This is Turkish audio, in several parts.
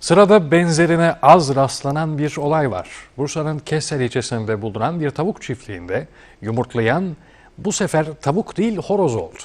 Sırada benzerine az rastlanan bir olay var. Bursa'nın Kessel ilçesinde bulunan bir tavuk çiftliğinde yumurtlayan bu sefer tavuk değil horoz oldu.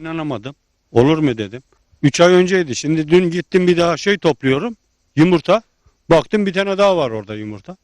İnanamadım. Olur mu dedim. 3 ay önceydi. Şimdi dün gittim bir daha şey topluyorum. Yumurta. Baktım bir tane daha var orada yumurta.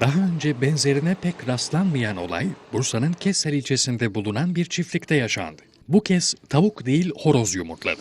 Daha önce benzerine pek rastlanmayan olay Bursa'nın Kessel ilçesinde bulunan bir çiftlikte yaşandı. Bu kez tavuk değil horoz yumurtladı.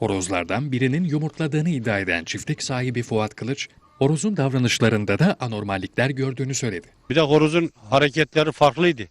Horozlardan birinin yumurtladığını iddia eden çiftlik sahibi Fuat Kılıç, horozun davranışlarında da anormallikler gördüğünü söyledi. Bir de horozun hareketleri farklıydı.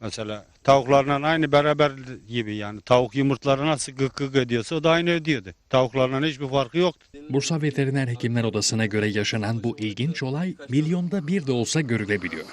Mesela tavuklarla aynı beraber gibi yani. Tavuk yumurtları nasıl gık gık ediyorsa o da aynı ediyordu. Tavuklarla hiçbir farkı yoktu. Bursa Veteriner Hekimler Odası'na göre yaşanan bu ilginç olay milyonda bir de olsa görülebiliyor.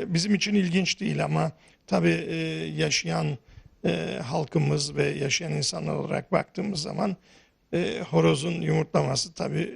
bizim için ilginç değil ama tabii e, yaşayan e, halkımız ve yaşayan insanlar olarak baktığımız zaman e, horozun yumurtlaması tabii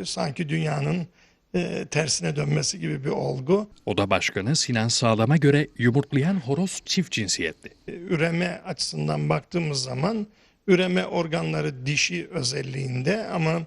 e, sanki dünyanın e, tersine dönmesi gibi bir olgu. Oda Başkanı Sinan Sağlam'a göre yumurtlayan horoz çift cinsiyetli. E, Üreme açısından baktığımız zaman üreme organları dişi özelliğinde ama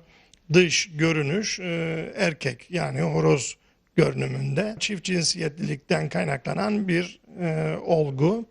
dış görünüş e, erkek yani horoz görünümünde çift cinsiyetlilikten kaynaklanan bir e, olgu.